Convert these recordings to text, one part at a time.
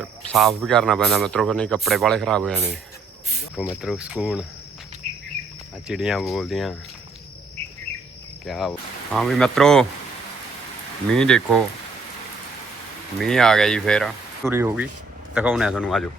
ਫਿਰ ਸਾਫ਼ ਵੀ ਕਰਨਾ ਪੈਂਦਾ ਮਿੱਤਰੋ ਫਿਰ ਨਹੀਂ, ਕੱਪੜੇ ਵਾਲੇ ਖਰਾਬ ਹੋ ਜਾਣੇ। ਕੋ ਮਿੱਤਰੋ ਸਕੂਨ, ਆ ਚਿੜੀਆਂ ਬੋਲਦੀਆਂ। ਕਿਆ ਹਾਂ ਵੀ ਮਿੱਤਰੋ, ਮੀਂਹ ਦੇਖੋ। ਮੀਂਹ ਆ ਗਿਆ ਜੀ ਫੇਰ। ਤੁਰੀ ਹੋ ਗਈ। ਦਿਖਾਉਣੇ ਆ ਤੁਹਾਨੂੰ ਆਜੋ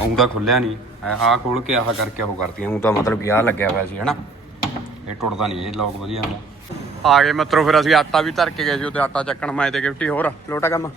ਆਉਂ ਤਾਂ ਖੁੱਲਿਆ ਨਹੀਂ। ਆਹ ਖੋਲ ਕੇ ਆਹ ਕਰਕੇ ਉਹ ਕਰਤੀਆਂ ਉਹ ਤਾਂ ਮਤਲਬ ਕਿ ਆਹ ਲੱਗਿਆ ਹੋਇਆ ਸੀ, ਹਨਾ? ਇਹ ਟੁੱਟਦਾ ਨਹੀਂ, ਇਹ ਲੋਕ ਵਧੀਆ ਹੁੰਦਾ ਆ ਗਏ ਮਤਰੋ, ਫਿਰ ਅਸੀਂ ਆਟਾ ਵੀ ਧਰ ਕੇ ਗਏ ਸੀ ਉੱਤੇ ਆਟਾ ਚੱਕਣ, ਮੈਂ ਤੇ ਗਿਫਟੀ ਹੋਰ, ਲੋਟਾ ਕੰਮ।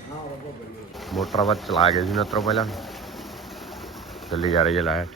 ਮੋਟਰ ਵੱਲ ਚਲਾ ਗਏ ਸੀ ਮਤਰੋ ਪਹਿਲਾਂ। ਚੱਲੀ ਜਾ ਰਹੀ ਹੈ ਲਾਈਟ।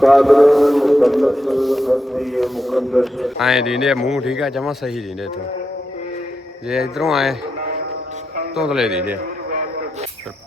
ਕਾਦਰ ਮੁਕੱਦਸ ਹਸਤੀ ਮੁਕੱਦਸ ਐਂ ਮੂੰਹ ਠੀਕ ਆ, ਜਮਾ ਸਹੀ ਦੀਂਦੇ ਇੱਥੋਂ। ਜੇ ਇਧਰੋਂ ਆਏ, ਧੁੰਦਲੇ ਦੀਂਦੇ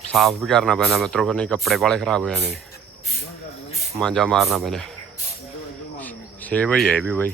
ਸਾਫ਼ ਵੀ ਕਰਨਾ ਪੈਂਦਾ ਮਿੱਤਰੋ ਫਿਰ ਨਹੀਂ, ਕੱਪੜੇ ਵਾਲੇ ਖਰਾਬ ਹੋ ਜਾਂਦੇ ਮਾਂਜਾ ਮਾਰਨਾ ਪੈਂਦਾ। ਸੇਵ ਹੀ ਹੈ ਵੀ ਬਈ।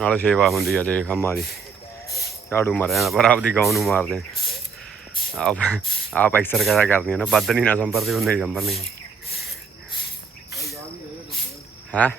ਨਾਲ ਸੇਵਾ ਹੁੰਦੀ ਆ ਦੇਖ ਅੰਮਾ ਦੀ। ਝਾੜੂ ਮਾਰਿਆ ਨਾ ਪਰ ਆਪਦੀ ਗਾਉ ਨੂੰ ਮਾਰਦੇ ਆਪ ਆਪ ਐਕਸਰ ਕਰਾ ਕਰਦੀਆਂ ਨਾ, ਵੱਧ ਨਹੀਂ ਨਾ ਸੰਭਰਦੇ ਉਹਨੇ ਹੀ ਸੰਭਰਨੀ ਹੈ?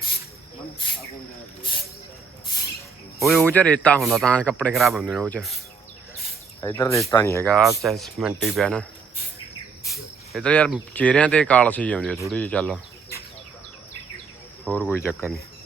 ਉਹ ਉਹ ਚ ਰੇਤਾ ਹੁੰਦਾ, ਤਾਂ ਕੱਪੜੇ ਖਰਾਬ ਹੁੰਦੇ ਨੇ ਉਹ ਚ। ਇੱਧਰ ਰੇਤਾ ਨਹੀਂ ਹੈਗਾ ਆ ਚੈਸਮੈਂਟ ਹੀ ਪਿਆ ਨਾ। ਇੱਧਰ ਯਾਰ ਚਿਹਰਿਆਂ ਤੇ ਕਾਲਸ ਹੀ ਆਉਂਦੀ ਆ ਥੋੜੀ ਜਿਹੀ, ਚੱਲ। ਹੋਰ ਕੋਈ ਚੱਕਰ ਨਹੀਂ।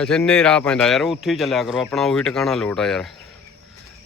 ਇੱਥੇ ਹਨੇਰਾ ਪੈਂਦਾ ਯਾਰ, ਉੱਥੇ ਹੀ ਚੱਲਿਆ ਕਰੋ, ਆਪਣਾ ਉਹੀ ਟਿਕਾਣਾ ਲੋਟ ਆ ਯਾਰ।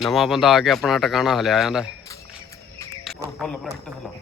ਨਵਾਂ ਬੰਦਾ ਆ ਕੇ ਆਪਣਾ ਟਿਕਾਣਾ ਹਲਿਆ ਜਾਂਦਾ। ਫੁੱਲ ਪ੍ਰੈਕਟਿਸ ਲਾ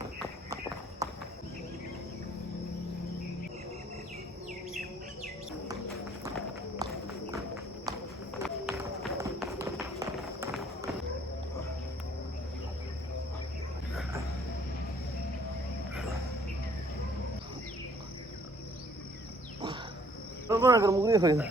ਬਣਾ ਕਰ ਮੂਰੇ ਹੋ ਜਾਂਦਾ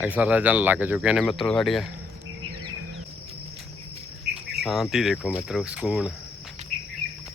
ਐਕਸਰਸਾਈਜ਼ਾਂ ਲੱਗ ਚੁੱਕੇ ਨੇ ਮਿੱਤਰੋ ਸਾਡੀਆਂ। ਸ਼ਾਂਤੀ ਦੇਖੋ ਮਿੱਤਰੋ, ਸਕੂਨ।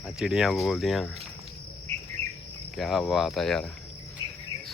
ਆ ਚਿੜੀਆਂ ਬੋਲਦੀਆਂ। ਕਿਆ ਬਾਤ ਆ ਯਾਰ।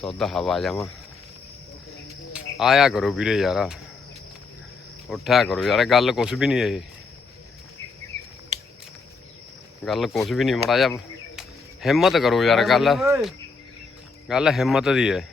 ਸੁੱਧ ਹਵਾ ਜਾਵਾਂ। ਆਇਆ ਕਰੋ ਵੀਰੇ ਯਾਰ। ਉੱਠਿਆ ਕਰੋ ਯਾਰ, ਗੱਲ ਕੁਛ ਵੀ ਨਹੀਂ ਇਹ ਗੱਲ ਕੁਛ ਵੀ ਨਹੀਂ, ਮੜਾ ਜਾ ਹਿੰਮਤ ਕਰੋ ਯਾਰ ਗੱਲ। ਗੱਲ ਹਿੰਮਤ ਦੀ ਹੈ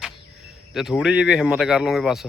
ਤੇ ਥੋੜੀ ਜਿਹੀ ਵੀ ਹਿੰਮਤ ਕਰ ਲਓਗੇ ਬਸ।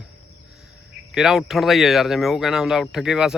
ਕਿਹੜਾ ਉੱਠਣ ਦਾ ਹੀ ਹੈ ਯਾਰ, ਜਿਵੇਂ ਉਹ ਕਹਿਣਾ ਹੁੰਦਾ, ਉੱਠ ਕੇ ਬਸ।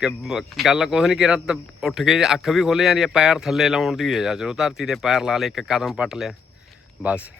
ਕਿ ਗੱਲ ਕੁਛ ਨਹੀਂ ਕਿਹੜਾ ਉੱਠ ਕੇ ਅੱਖ ਵੀ ਖੁੱਲ ਜਾਂਦੀ ਹੈ ਪੈਰ ਥੱਲੇ ਲਾਉਣ ਦੀ ਹੈ ਯਾਰ। ਜਦੋਂ ਧਰਤੀ ਦੇ ਪੈਰ ਲਾ ਲੇ ਇੱਕ ਕਦਮ ਪੱਟ ਲਿਆ। ਬਸ।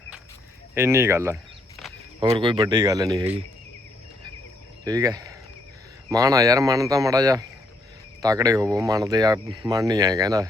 ਇੰਨੀ ਗੱਲ ਆ। ਹੋਰ ਕੋਈ ਵੱਡੀ ਗੱਲ ਨਹੀਂ ਹੈਗੀ। ਠੀਕ ਹੈ। ਮਨ ਆ ਯਾਰ ਮਨ ਤਾਂ ਮੜਾ ਜਾ ਤਾਕੜੇ ਹੋਵੋ। ਮਨ ਦੇ ਆ ਮਨ ਨਹੀਂ ਆਏ ਕਹਿੰਦਾ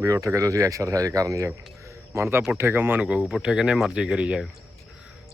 ਵੀ ਉੱਠ ਕੇ ਤੁਸੀਂ ਐਕਸਰਸਾਈਜ਼ ਕਰਨ ਜਾਓ। ਮਨ ਤਾਂ ਪੁੱਠੇ ਕੰਮਾਂ ਨੂੰ ਕਹੂ। ਪੁੱਠੇ ਕਿੰਨੇ ਮਰਜ਼ੀ ਕਰੀ ਜਾਓ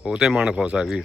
ਉਹ ਤੇ ਮਨ ਖੁਸ਼ ਆ ਵੀ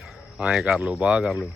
ਐਂ ਕਰ ਲਓ, ਬਾਹ ਕਰ ਲਓ।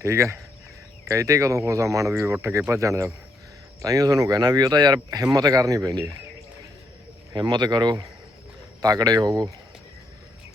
ਠੀਕ ਹੈ। ਕਈ ਤੇ ਕਦੋਂ ਖੁਸ਼ ਆ ਮਨ ਵੀ ਉੱਠ ਕੇ ਭੱਜਣ ਜਾਓ। ਤਾਂ ਹੀ ਤੁਹਾਨੂੰ ਕਹਿਣਾ ਵੀ ਉਹ ਤਾਂ ਯਾਰ ਹਿੰਮਤ ਕਰਨੀ ਪੈਂਦੀ ਹੈ। ਹਿੰਮਤ ਕਰੋ, ਤਕੜੇ ਹੋਵੋ।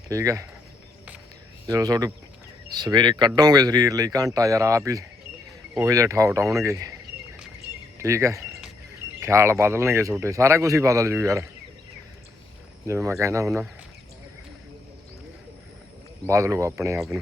ਠੀਕ ਹੈ ਜਦੋਂ ਤੁਹਾਡੇ ਸਵੇਰੇ ਕੱਢੋਗੇ ਸਰੀਰ ਲਈ ਘੰਟਾ ਯਾਰ ਆਪ ਹੀ ਉਹੋ ਜਿਹੇ ਠਾਉਟ ਆਉਣਗੇ। ਠੀਕ ਹੈ ਖਿਆਲ ਬਦਲਣਗੇ ਤੁਹਾਡੇ, ਸਾਰਾ ਕੁਝ ਹੀ ਬਦਲ ਜੂ ਯਾਰ। ਜਿਵੇਂ ਮੈਂ ਕਹਿਣਾ ਹੁੰਦਾ, ਬਦਲੋ ਆਪਣੇ ਆਪ ਨੂੰ।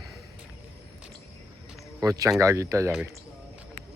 ਉਹ ਚੰਗਾ ਕੀਤਾ ਜਾਵੇ।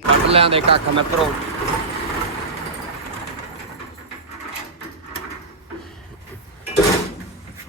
ਕੱਢ ਲਿਆਂ ਦੇ ਕੱਖ ਮੈਂ ਭਰੋ।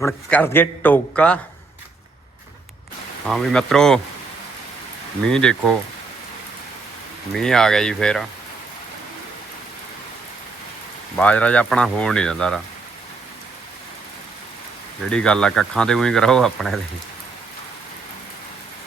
ਹੁਣ ਕਰਦੇ ਟੋਕਾ। ਹਾਂ ਵੀ ਮਿੱਤਰੋ, ਮੀਂਹ ਦੇਖੋ। ਮੀਂਹ ਆ ਗਿਆ ਜੀ ਫੇਰ। ਬਾਜਰਾ ਜਿਹਾ ਆਪਣਾ ਹੋਣ ਨਹੀਂ ਦਿੰਦਾ ਰਾ। ਜਿਹੜੀ ਗੱਲ ਆ, ਕੱਖਾਂ ਤੇ ਉਹੀ ਕਰੋ ਆਪਣੇ ਤੇ।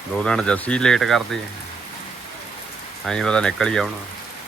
ਦੋ ਦਿਨ ਜੱਸੀ ਲੇਟ ਕਰਦੀ ਐਂ। ਪਤਾ ਨਿਕਲ ਹੀ ਆਉਣਾ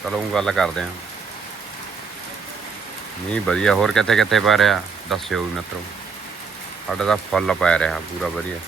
ਚਲੋ ਉਹ ਗੱਲ ਕਰਦੇ ਆਂ। ਨਹੀਂ ਵਧੀਆ ਹੋਰ ਕਿੱਥੇ ਕਿੱਥੇ ਪੈ ਰਿਹਾ, ਦੱਸਿਓ ਵੀ ਮਿੱਤਰੋ। ਸਾਡੇ ਦਾ ਫੁੱਲ ਪੈ ਰਿਹਾ, ਪੂਰਾ ਵਧੀਆ।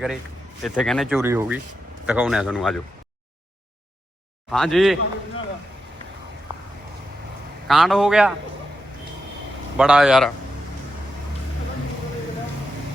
ਕਰੇ? ਇੱਥੇ ਕਹਿੰਦੇ ਚੋਰੀ ਹੋ ਗਈ। ਦਿਖਾਉਣੇ ਆ ਤੁਹਾਨੂੰ, ਆਜੋ। ਹਾਂਜੀ। ਕਾਂਡ ਹੋ ਗਿਆ। ਬੜਾ ਯਾਰ।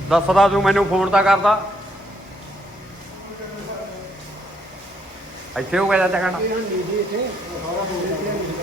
ਦੱਸਦਾ ਤੂੰ ਮੈਨੂੰ, ਫੋਨ ਤਾਂ ਕਰਦਾ। ਇੱਥੇ ਹੋ ਗਿਆ ਜਾਂ ਟਿਕਾਣਾ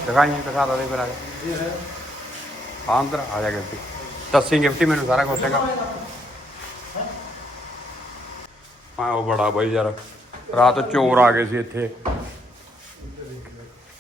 ਦਿਖਾਈਏ, ਦਿਖਾ ਦੇ ਫਿਰ ਆ ਜਾ ਅੰਦਰ ਆ ਜਾ ਗਿਫਟੀ ਦੱਸੀ ਗਿਫਟੀ ਮੈਨੂੰ ਸਾਰਾ ਕੁਝ ਹੈਗਾ। ਹਾਂ ਉਹ ਬੜਾ ਬਾਈ ਯਾਰ, ਰਾਤ ਚੋਰ ਆ ਗਏ ਸੀ ਇੱਥੇ।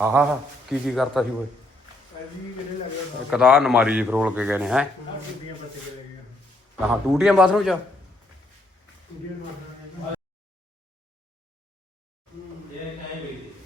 ਆਹਾ, ਕੀ ਕੀ ਕਰਤਾ ਸੀ ਓਏ? ਇੱਕ ਨਮਾਰੀ ਜੀ ਫਰੋਲ ਕੇ ਗਏ ਨੇ, ਹੈ? ਹਾਂ ਟੂਟੀਆਂ ਬਾਥਰੂਮ ਚ?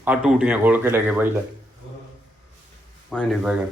ਆ ਟੂਟੀਆਂ ਖੋਲ ਕੇ ਲੈ ਗਏ ਬਾਈ ਲੈ। ਮੈਂ ਨਹੀਂ ਬੈਗਾ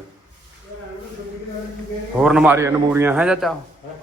ਹੋਰ ਨਮਾਰੀਆਂ ਨਮੂਰੀਆਂ ਹੈ ਚਾਚਾ?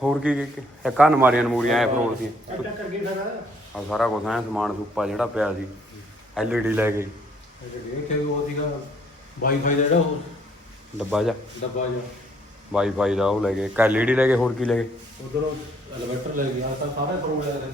ਹੋਰ ਕੀ ਕੀ? ਇੱਕ ਆ ਨਮਾਰੀਆਂ ਨਮੂਰੀਆਂ ਐ ਫਰੋਲ ਦੀਆਂ? ਆ ਸਾਰਾ? ਕੁਝ ਐ ਸਮਾਨ ਸੁੱਪਾ ਜਿਹੜਾ ਪਿਆ ਸੀ ਐਲਈਡੀ ਲੈ ਗਏ ਇੱਥੇ ਉਹ ਸੀਗਾ ਵਾਈਫਾਈ ਦਾ ਜਿਹੜਾ ਉਹ? ਡੱਬਾ ਜਾ। ਡੱਬਾ ਵਾਈਫਾਈ ਦਾ ਉਹ ਲੈ ਗਏ ਐਲਈਡੀ ਲੈ ਗਏ ਹੋਰ ਕੀ ਲੈ ਗਏ ਉਧਰੋਂ ਐਲੀਵੇਟਰ ਲੈ ਗਿਆ ਸਾਰੇ ਪ੍ਰੋਗਰਾਮ ਲੈ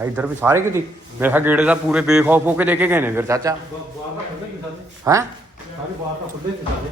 ਆ ਇੱਧਰ ਵੀ ਸਾਰੇ ਕਿਤੇ? ਮੇਰੇ ਖਿਆਲ ਗੇੜੇ ਦਾ ਪੂਰੇ ਬੇਖੌਫ ਹੋ ਕੇ ਦੇ ਕੇ ਗਏ ਨੇ ਫਿਰ ਚਾਚਾ। ਹੈ? ਸਾਰੇ ਬਾਹਰ ਤਾਂ ਖੁੱਲੇ ਨਹੀਂ ਸਾਰੇ।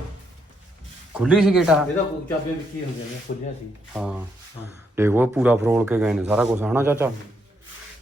ਖੁੱਲੀ ਸੀ ਗੇਟ ਆ। ਇਹਦਾ ਕੋ ਚਾਬੀਆਂ ਵਿੱਚ ਹੀ ਹੁੰਦੀਆਂ ਨੇ? ਖੁੱਲੀਆਂ ਸੀ। ਹਾਂ। ਹਾਂ। ਦੇਖੋ ਪੂਰਾ ਫਰੋਲ ਕੇ ਗਏ ਨੇ ਸਾਰਾ ਕੁਝ ਹਨਾ ਚਾਚਾ?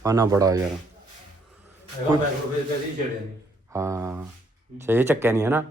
ਆਨਾ ਬੜਾ ਯਾਰ। ਇਹਦਾ ਮਾਈਕ੍ਰੋਵੇਵ ਤੇ ਹੀ ਛੇੜਿਆ ਨੇ ਹਾਂ। ਸਹੀ ਚੱਕਿਆ ਨਹੀਂ ਹਨਾ?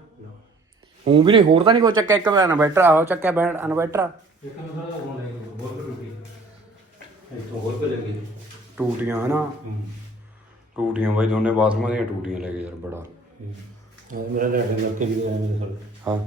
ਉਹ ਵੀ ਨਹੀਂ ਹੋਰ ਤਾਂ ਨਹੀਂ ਕੋਈ ਚੱਕਿਆ? ਇੱਕ ਮੈਂ ਇਨਵਰਟਰ ਆਹੋ ਚੱਕਿਆ ਬੈਂਡ ਇਨਵਰਟਰ। ਇੱਕ ਨੰਬਰ ਦਾ ਹੋਣ ਲੱਗ ਗਿਆ ਹੋਰ ਕੋਈ ਟੁੱਟੀ ਇਹ ਤੋਂ ਹੋਰ ਕੋਈ ਲੱਗੀ ਟੂਟੀਆਂ ਹਨਾ? ਟੂਟੀਆਂ ਬਾਈ ਦੋਨੇ ਬਾਥਰੂਮਾਂ ਦੀਆਂ ਟੂਟੀਆਂ ਲੈ ਗਏ ਯਾਰ ਬੜਾ। ਮੇਰਾ ਲੈਟ ਲੱਗ ਕੇ ਵੀ ਗਿਆ ਮੇਰੇ ਕੋਲ। ਹਾਂ।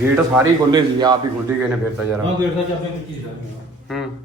ਗੇਟ ਸਾਰੇ ਖੁੱਲੇ ਸੀ ਆਪ ਹੀ ਖੁੱਲੇ ਗਏ ਨੇ ਫਿਰ ਤਾਂ ਯਾਰ। ਹਾਂ ਗੇਟ ਦਾ ਵਿੱਚ ਹੀ। ਸਾਰੀਆਂ ਹੂੰ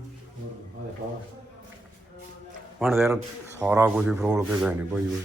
ਹੁਣ ਯਾਰ ਸਾਰਾ ਕੁਝ ਹੀ ਫਰੋਲ ਕੇ ਗਏ ਨੇ ਬਾਈ ਓਏ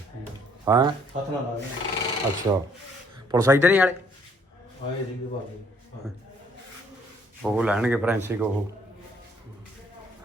ਹਾਂ? ਹੱਥ ਨਾਲ ਲਾ। ਅੱਛਾ। ਪੁਲਿਸ ਆਈ ਤੇ ਨਹੀਂ ਵਾਲੇ ਆਏ ਸੀ ਭਾਜੀ ਹਾਂ ਉਹ ਲੈਣਗੇ ਫਰੈਂਸਿਕ ਉਹ।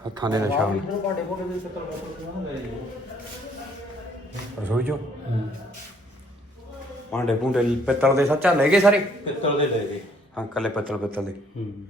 ਹੱਥਾਂ ਦੇ ਨਿਸ਼ਾਨ। ਜੀ ਰਸੋਈ ਚੋਂ? ਭਾਂਡੇ ਭੁੰਡੇ ਪਿੱਤਲ ਦੇ ਸੱਚਾ ਲੈ ਗਏ ਸਾਰੇ? ਪਿੱਤਲ ਦੇ ਲੈ ਗਏ। ਹਾਂ ਕੱਲੇ ਪਿੱਤਲ ਪਿੱਤਲ ਦੇ। ਹੂੰ।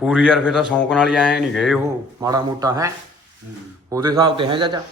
ਪੂਰੀ ਯਾਰ ਫਿਰ ਤਾਂ ਸੌਂਕ ਨਾਲ ਹੀ ਆਏ ਨਹੀਂ ਗਏ ਉਹ ਮਾੜਾ ਮੋਟਾ ਹੈ? ਉਹਦੇ ਹਿਸਾਬ ਤੇ ਹੈ ਚਾਚਾ?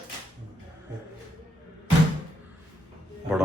ਬੜਾ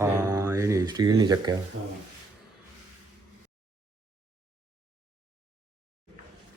ਹਾਂ ਇਹ ਨਹੀਂ ਸਟੀਲ ਨਹੀਂ ਚੱਕਿਆ।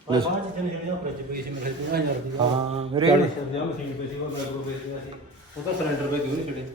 ਬਾਅਦ ਚ ਜਿਹੜੇ ਜਿਹੜੀਆਂ ਫ੍ਰਿਜ ਪਈ ਸੀ ਮੇਰੇ ਕੋਲ 5000 ਦੀ ਹਾਂ ਫਿਰ ਇਹ ਸਿਰ ਦੀ ਮਸ਼ੀਨ ਪਈ ਸੀ ਉਹ ਮਾਈਕ੍ਰੋ ਪਈ ਸੀ। ਉਹ ਤਾਂ ਸਿਲੰਡਰ ਪੇ ਕਿਉਂ ਨਹੀਂ ਛੜੇ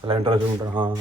ਸਿਲੰਡਰ ਸਿਲੰਡਰ ਹਾਂ।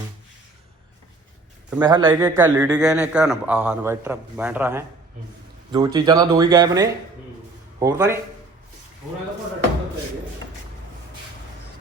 ਤੇ ਮੈਂ ਕਿਹਾ ਲੈ ਕੇ ਇੱਕ ਐਲਈਡੀ ਗਏ ਨੇ ਇੱਕ ਇਨ- ਆਹ ਇਨਵਰਟਰ ਬੈਟਰਾ ਹੈ। ਦੋ ਚੀਜ਼ਾਂ ਦਾ ਦੋ ਹੀ ਗੈਪ ਨੇ। ਹੋਰ ਤਾਂ ਨਹੀਂ? ਹੋਰ ਇਹਦਾ ਤੁਹਾਡਾ ਟਿਕਟ ਪੈ ਗਿਆ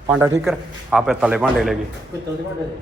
ਭਾਂਡਾ ਠੀਕ ਕਰ ਆ ਪਿੱਤਲ ਦੇ ਭਾਂਡੇ ਲੈ ਗਏ। ਪਿੱਤਲ ਦੇ ਭਾਂਡੇ ਦੇ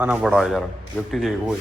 ਆਨਾ ਬੜਾ ਯਾਰ ਗਿਫਟੀ ਦੇਖ ਓਏ।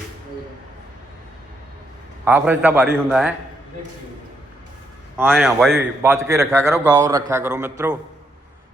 ਆ ਫਰਿੱਜ ਤਾਂ ਭਾਰੀ ਹੁੰਦਾ ਹੈ। ਆਏ ਆ ਬਾਈ ਬਚ ਕੇ ਰੱਖਿਆ ਕਰੋ ਗੌਰ ਰੱਖਿਆ ਕਰੋ ਮਿੱਤਰੋ।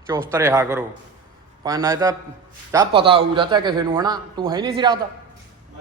ਚੁਸਤ ਰਿਹਾ ਕਰੋ। ਪਾਣਾ ਤਾਂ ਤਾਂ ਪਤਾ ਹੋਊ ਚਾਚਾ ਕਿਸੇ ਨੂੰ ਹਨਾ? ਤੂੰ ਹੈ ਨਹੀਂ ਸੀ ਰਾਤ। ਮੈਂ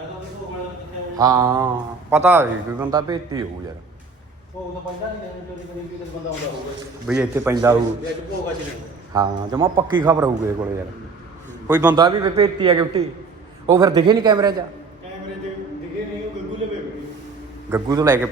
ਤਾਂ ਦੇਖੋ ਹੁਣ ਕਿੱਥੇ ਹਾਂ ਪਤਾ ਸੀ ਕੋਈ ਬੰਦਾ ਭੇਤੀ ਹੋਊ ਯਾਰ। ਉਹ ਤਾਂ ਪੈਂਦਾ ਨਹੀਂ ਬੰਦਾ ਹੋਊਗਾ। ਬਈ ਇੱਥੇ ਪੈਂਦਾ ਹੋਊ। ਵੀ ਅੱਜ ਭੋਗਾ ਚ ਹਾਂ ਜਮਾ ਪੱਕੀ ਖਬਰ ਹੋਊ ਕਿਸੇ ਕੋਲੇ ਯਾਰ। ਕੋਈ ਬੰਦਾ ਵੀ ਭੇਤੀ ਆ ਗਿਫਟੀ ਉਹ ਫਿਰ ਦਿਖੇ ਨਹੀਂ ਕੈਮਰੇ 'ਚ? ਕੈਮਰੇ ਤੇ ਦਿਖੇ ਨਹੀਂ ਉਹ ਗੱਗੂ ਲਵੇ ਗੱਗੂ ਤੋਂ ਲੈ ਕੇ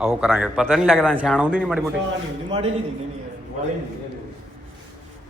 ਉਹ ਕਰਾਂਗੇ। ਪਤਾ ਨਹੀਂ ਲੱਗਦਾ ਸਿਆਣ ਆਉਂਦੀ ਨਹੀਂ ਮਾੜੀ ਮੋਟੀ। ਨਹੀਂ ਮਾੜੇ ਦਿਖੇ ਨਹੀਂ ਯਾਰ ਵਾਲੇ ਨਹੀਂ ਦਿਖੇ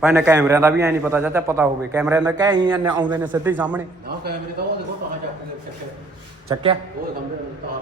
ਭਾਵੇਂ ਕੈਮਰਿਆਂ ਦਾ ਵੀ ਐ ਨਹੀਂ ਪਤਾ ਚਾਚਾ ਪਤਾ ਹੋਵੇ। ਕੈਮਰਿਆਂ ਦਾ ਕਹਿ ਹੀ ਜਾਂਦੇ ਆਉਂਦੇ ਨੇ ਸਿੱਧੇ ਹੀ ਸਾਹਮਣੇ। ਨਾ ਕੈਮਰੇ ਤਾਂ ਉਹ ਦੇਖੋ ਕਹਾਂ ਚੱਕ ਕੇ ਚੱਕਿਆ। ਚੱਕਿਆ? ਉਹ ਸਾਹਮਣੇ ਤਾਂ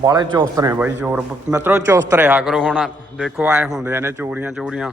ਬਾਲੇ ਚੁਸਤ ਨੇ ਬਾਈ ਚੋਰ। ਮਿੱਤਰੋ ਚੁਸਤ ਰਿਹਾ ਕਰੋ ਹੁਣ। ਦੇਖੋ ਐ ਹੁੰਦੇ ਨੇ ਚੋਰੀਆਂ ਚੋਰੀਆਂ।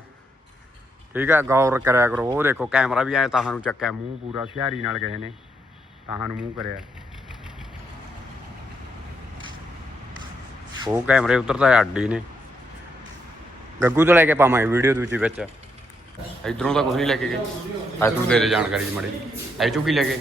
ਠੀਕ ਹੈ ਗੌਰ ਕਰਿਆ ਕਰੋ। ਉਹ ਦੇਖੋ ਕੈਮਰਾ ਵੀ ਐ ਤਾਹਾਂ ਨੂੰ ਚੱਕਿਆ। ਮੂੰਹ ਪੂਰਾ ਸਿਹਾਰੀ ਨਾਲ ਗਏ ਨੇ। ਤਾਹਾਂ ਨੂੰ ਮੂੰਹ ਕਰਿਆ। ਉਹ ਕੈਮਰੇ ਉੱਧਰ ਤਾਂ ਅੱਡ ਹੀ ਨੇ। ਗੱਗੂ ਤੋਂ ਲੈ ਕੇ ਪਾਵਾਂਗੇ ਵੀਡੀਓ ਦੂਜੀ ਵਿੱਚ। ਇਧਰੋਂ ਤਾਂ ਕੁਝ ਨਹੀਂ ਲੈ ਕੇ ਗਏ। ਅੱਜ ਤੂੰ ਦੇ ਦੇ ਜਾਣਕਾਰੀ ਮੜੀ ਐ ਚੁੱਕੀ ਲੈ ਗਏ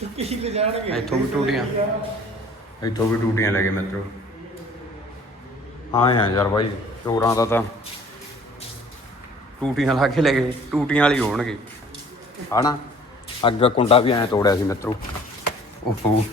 ਚੁੱਕੀ ਤੇ ਜਾਣਗੇ ਇੱਥੋਂ ਵੀ ਟੂਟੀਆਂ। ਇੱਥੋਂ ਵੀ ਟੂਟੀਆਂ ਲੈ ਗਏ ਮਿੱਤਰੋ ਹਾਂ ਯਾਰ ਯਾਰ ਬਾਈ, ਚੋਰਾਂ ਦਾ ਤਾਂ ਟੂਟੀਆਂ ਲਾ ਕੇ ਲੈ ਗਏ। ਟੂਟੀਆਂ ਵਾਲੀ ਹੋਣਗੇ। ਹਨਾ? ਅੱਗ ਕੁੰਡਾ ਵੀ ਐਂ ਤੋੜਿਆ ਸੀ ਮਿੱਤਰੋ ਉਹ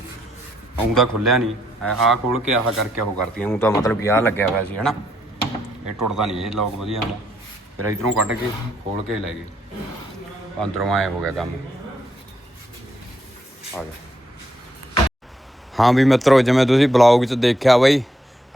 ਆਉਂਦਾ ਖੁੱਲਿਆ ਨਹੀਂ। ਆਹ ਖੋਲ ਕੇ ਆਹ ਕਰਕੇ ਉਹ ਕਰਤੀ ਉਹ ਤਾਂ ਮਤਲਬ ਕਿ ਆਹ ਲੱਗਿਆ ਹੋਇਆ ਸੀ, ਹਨਾ? ਇਹ ਟੁੱਟਦਾ ਨਹੀਂ ਇਹ ਲੋਕ ਵਧੀਆ ਹੁੰਦਾ ਫਿਰ ਇਧਰੋਂ ਕੱਢ ਕੇ ਖੋਲ ਕੇ ਲੈ ਗਏ। ਅੰਦਰੋਂ ਆਏ ਹੋ ਗਿਆ ਕੰਮ। ਆ ਗਿਆ। ਹਾਂ ਵੀ ਮਿੱਤਰੋ, ਜਿਵੇਂ ਤੁਸੀਂ ਬਲੌਗ 'ਚ ਦੇਖਿਆ ਬਈ,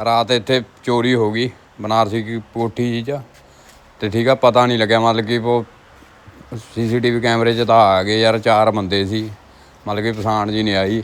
ਰਾਤ ਇੱਥੇ ਚੋਰੀ ਹੋ ਗਈ, ਬਨਾਰਸੀ ਕੀ ਕੋਠੀ ਜੀ 'ਚ। ਤੇ ਠੀਕ ਆ, ਪਤਾ ਨਹੀਂ ਲੱਗਿਆ, ਮਤਲਬ ਕਿ ਉਹ ਸੀਸੀਟੀਵੀ ਕੈਮਰੇ 'ਚ ਤਾਂ ਆ ਗਏ ਯਾਰ, ਚਾਰ ਬੰਦੇ ਸੀ। ਮਤਲਬ ਕਿ ਪਛਾਣ ਜੀ ਨਹੀਂ ਆਈ।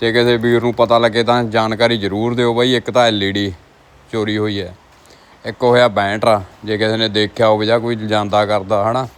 ਜੇ ਕਿਸੇ ਵੀਰ ਨੂੰ ਪਤਾ ਲੱਗੇ ਤਾਂ ਜਾਣਕਾਰੀ ਜ਼ਰੂਰ ਦਿਓ ਬਾਈ, ਇੱਕ ਤਾਂ ਐਲਈਡੀ ਚੋਰੀ ਹੋਈ ਹੈ। ਇੱਕ ਹੋਇਆ ਬੈਂਟਰਾ ਜੇ ਕਿਸੇ ਨੇ ਦੇਖਿਆ ਹੋਵੇ ਜਾਂ ਕੋਈ ਜਾਂਦਾ ਕਰਦਾ, ਹਨਾ?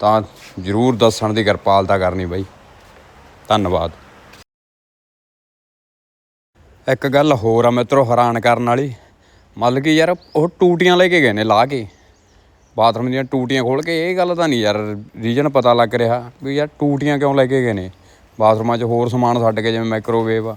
ਤਾਂ ਜ਼ਰੂਰ ਦੱਸਣ ਦੀ ਕਿਰਪਾਲਤਾ ਕਰਨੀ ਬਾਈ। ਧੰਨਵਾਦ। ਇੱਕ ਗੱਲ ਹੋਰ ਆ ਮਿੱਤਰੋ, ਹੈਰਾਨ ਕਰਨ ਵਾਲੀ। ਮਤਲਬ ਕਿ ਯਾਰ ਉਹ ਟੂਟੀਆਂ ਲੈ ਕੇ ਗਏ ਨੇ, ਲਾ ਕੇ। ਬਾਥਰੂਮ ਦੀਆਂ ਟੂਟੀਆਂ ਖੋਲ ਕੇ, ਇਹ ਗੱਲ ਤਾਂ ਨਹੀਂ ਯਾਰ ਰੀਜਨ ਪਤਾ ਲੱਗ ਰਿਹਾ ਵੀ ਯਾਰ ਟੂਟੀਆਂ ਕਿਉਂ ਲੈ ਕੇ ਗਏ ਨੇ? ਬਾਥਰੂਮਾਂ 'ਚ ਹੋਰ ਸਮਾਨ ਛੱਡ ਕੇ ਜਿਵੇਂ ਮਾਈਕ੍ਰੋਵੇਵ ਆ,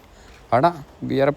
ਹਨਾ? ਵੀ ਯਾਰ,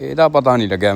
ਇਹਦਾ ਪਤਾ ਨਹੀਂ ਲੱਗਿਆ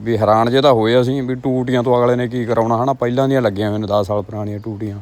ਵੀ ਹੈਰਾਨ ਜੇ ਤਾਂ ਹੋਏ ਅਸੀਂ ਵੀ ਟੂਟੀਆਂ ਤੋਂ ਅਗਲੇ ਨੇ ਕੀ ਕਰਾਉਣਾ ਹਨਾ? ਪਹਿਲਾਂ ਦੀਆਂ ਲੱਗੀਆਂ ਹੋਈਆਂ ਨੇ 10 ਸਾਲ ਪੁਰਾਣੀਆਂ ਟੂਟੀਆਂ।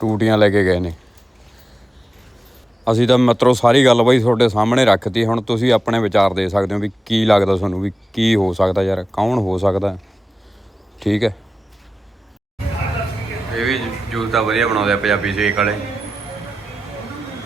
ਟੂਟੀਆਂ ਲੈ ਕੇ ਗਏ ਨੇ। ਅਸੀਂ ਤਾਂ ਮਿੱਤਰੋ ਸਾਰੀ ਗੱਲ ਬਈ ਤੁਹਾਡੇ ਸਾਹਮਣੇ ਰੱਖਤੀ। ਹੁਣ ਤੁਸੀਂ ਆਪਣੇ ਵਿਚਾਰ ਦੇ ਸਕਦੇ ਹੋ ਵੀ ਕੀ ਲੱਗਦਾ ਤੁਹਾਨੂੰ, ਵੀ ਕੀ ਹੋ ਸਕਦਾ ਯਾਰ, ਕੌਣ ਹੋ ਸਕਦਾ? ਠੀਕ ਹੈ। ਇਹ ਵੀ ਜੂਸ ਤਾਂ ਵਧੀਆ ਬਣਾਉਂਦੇ ਆ ਪੰਜਾਬੀ ਸ਼ੇਕ ਵਾਲੇ।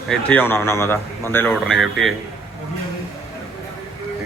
ਇੱਥੇ ਆਉਣਾ ਹੁੰਦਾ ਮੈਂ ਤਾਂ, ਬੰਦੇ ਲੋਟ ਨੇ ਗਿਫਟੀ ਇਹ।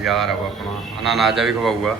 ਯਾਰ ਆ ਉਹ ਆਪਣਾ ਅਨਾਨਾਜਾ ਵੀ ਖਵਾਊਗਾ।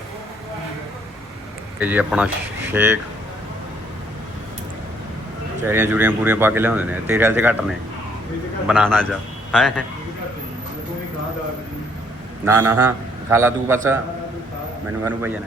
ਕਿ ਜੀ ਆਪਣਾ ਸ਼ੇਕ। ਚੈਰੀਆਂ ਚੂਰੀਆਂ ਪੂਰੀਆਂ ਪਾ ਕੇ ਲਿਆਉਂਦੇ ਨੇ। ਤੇਰੇ ਵਾਲੇ 'ਚ ਘੱਟ ਨੇ। ਬਨਾਨਾ ਚ। ਹੈ? ਨਾ ਨਾ, ਹਾਂ। ਖਾ ਲਾ ਤੂੰ ਬਸ। ਮੈਨੂੰ ਕਾਹਨੂੰ ਪਈ ਜਾਣਾ?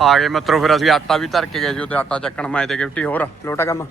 ਆ ਗਏ ਮਿੱਤਰੋ, ਫਿਰ ਅਸੀਂ ਆਟਾ ਵੀ ਧਰ ਕੇ ਗਏ ਸੀ, ਉਹਦੇ ਆਟਾ ਚੱਕਣ। ਮੈਂ ਤੇ ਗਿਫਟੀ ਹੋਰ। ਲੋਟਾ ਕੰਮ?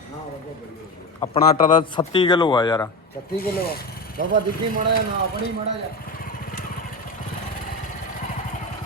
ਆਪਣਾ ਆਟਾ ਦਾ 37 ਕਿਲੋ ਆ ਯਾਰ। 36 ਕਿਲੋ ਬਾਬਾ ਦਿੱਤੀ ਮੜਾ ਨਾ ਆਪਣੀ ਮੜਾ ਜਾ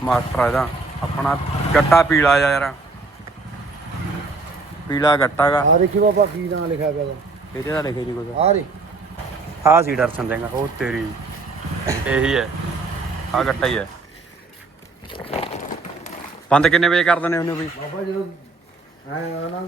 ਮਾਸਟਰ ਇਹਦਾ। ਆਪਣਾ ਗੱਟਾ ਪੀਲਾ ਜਿਹਾ ਯਾਰ। ਪੀਲਾ ਗੱਟਾ ਗਾ। ਆ ਦੇਖੀ ਬਾਬਾ ਕੀ ਨਾਂ ਲਿਖਿਆ ਪਿਆ ਇਹਦੇ। ਦਾ ਲਿਖਿਆ ਜੀ ਕੁਝ ਆ ਰੇ ਆ ਸੀ ਦਰਸ਼ਨ ਦੇਗਾ ਉਹ ਤੇਰੀ। ਇਹੀ ਹੈ। ਆ ਗੱਟਾ ਹੀ ਹੈ। ਬੰਦ ਕਿੰਨੇ ਵਜੇ ਕਰ ਦਿੰਦੇ ਹੁੰਦੇ ਹੋ ਬਈ? ਬਾਬਾ ਜਦੋਂ ਐ ਨਾ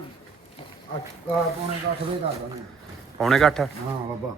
ਅੱਠ ਪੌਣੇ 8 ਵਜੇ ਕਰ ਦਣਾ ਪੌਣੇ ਘੱਟ ਹਾਂ ਬਾਬਾ।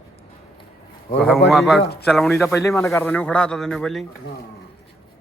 ਹੁਣ ਆਪਾਂ ਚਲਾਉਣੀ ਤਾਂ ਪਹਿਲੇ ਬੰਦ ਕਰ ਦਿੰਦੇ ਹੋ ਖੜਾ ਤਾਂ ਦਿੰਦੇ ਹੋ ਪਹਿਲੇ ਹਾਂ।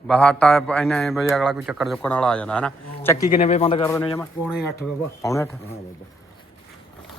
ਬਾਹਾਟਾ ਇੰਨੇ ਵਜੇ ਅਗਲਾ ਕੋਈ ਚੱਕਰ ਚੁੱਕਣ ਵਾਲਾ ਆ ਜਾਂਦਾ ਹੈ ਨਾ ਚੱਕੀ ਕਿੰਨੇ ਵਜੇ ਬੰਦ ਕਰ ਦਿੰਦੇ ਹੋ ਜਮਾ? ਪੌਣੇ 8 ਬਾਬਾ। ਪੌਣੇ ਅੱਠ? ਹਾਂ ਬਾਬਾ।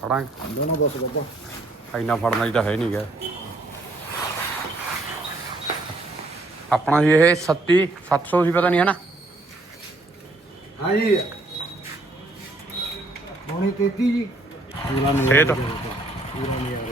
ਖੜਾਂਗੇ। ਦੋਨੋਂ ਬਸ ਬਾਬਾ। ਇੰਨਾ ਫੜਨਾ ਹੀ ਤਾਂ ਹੈ ਨਹੀਂ ਗਾ। ਆਪਣਾ ਜੀ ਇਹ 37 700 ਸੀ ਪਤਾ ਨਹੀਂ ਹੈ ਨਾ ਹਾਂ ਜੀ ਪੌਣੇ 33 ਜੀ। ਪੂਰਾ ਪੂਰਾ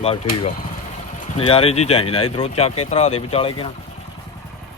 ਬਸ ਠੀਕ ਆ। ਨਜ਼ਾਰੇ ਜੀ ਚਾਹੀਦਾ ਇਧਰੋਂ ਚੱਕ ਕੇ ਧਰਾ ਦੇ ਵਿਚਾਲੇ ਕਿਨਾ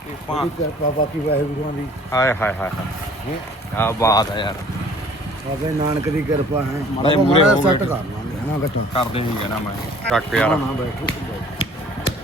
ਰਿਹਾ ਕਿਰਪਾ ਬਾਕੀ ਵਾਹਿਗੁਰੂਆਂ ਦੀ। ਹਾਏ ਹਾਏ ਹਾਏ ਹਾਏ। ਕੀ ਬਾਤ ਹੈ ਯਾਰ। ਬਾਬੇ ਨਾਨਕ ਦੀ ਕਿਰਪਾ ਹੈ। ਮਾੜਾ ਜਿਹਾ ਮੂਹਰੇ ਹੋ ਸੈੱਟ ਗਏ। ਕਰ ਲਾਂਗੇ ਹਨਾ ਇਕੱਠਾ ਕਰਦੇ ਨਹੀਂ ਕਹਿਣਾ ਮੈਂ। ਚੱਕ ਯਾਰ। ਨਾ ਨਾ ਬੈਠੋ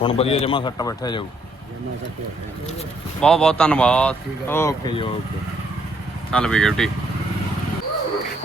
ਹੁਣ ਵਧੀਆ ਜਮਾ ਸੱਟ ਬੈਠਿਆ ਜਾਊ। ਜਮਾ ਸੈੱਟ ਹੋ ਗਿਆ ਬਹੁਤ ਬਹੁਤ ਧੰਨਵਾਦ। ਓਕੇ ਜੀ ਓਕੇ। ਚੱਲ ਵੀ ਗਿਫਟੀ।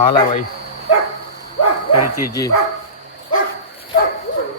ਹਾਂ ਲੈ ਬਾਈ। ਤੇਰੀ ਚੀਜ਼ੀ।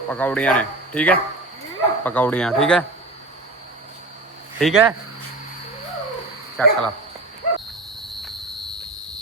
ਪਕੌੜੀਆਂ ਨੇ ਠੀਕ ਹੈ? ਪਕੌੜੀਆਂ ਠੀਕ ਹੈ? ਠੀਕ ਹੈ? ਚੱਕ ਲਾ।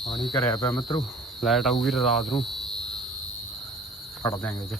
ਪਾਣੀ ਕਰਿਆ ਪਿਆ ਮਿੱਤਰੋ ਲਾਈਟ ਆਊਗੀ ਰਾਤ ਨੂੰ। ਫੜ ਦਿਆਂਗੇ ਜੀ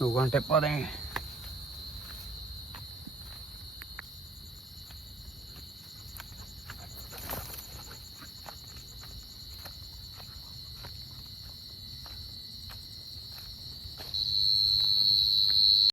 2 ਘੰਟੇ ਪਾ ਦੇਂਗੇ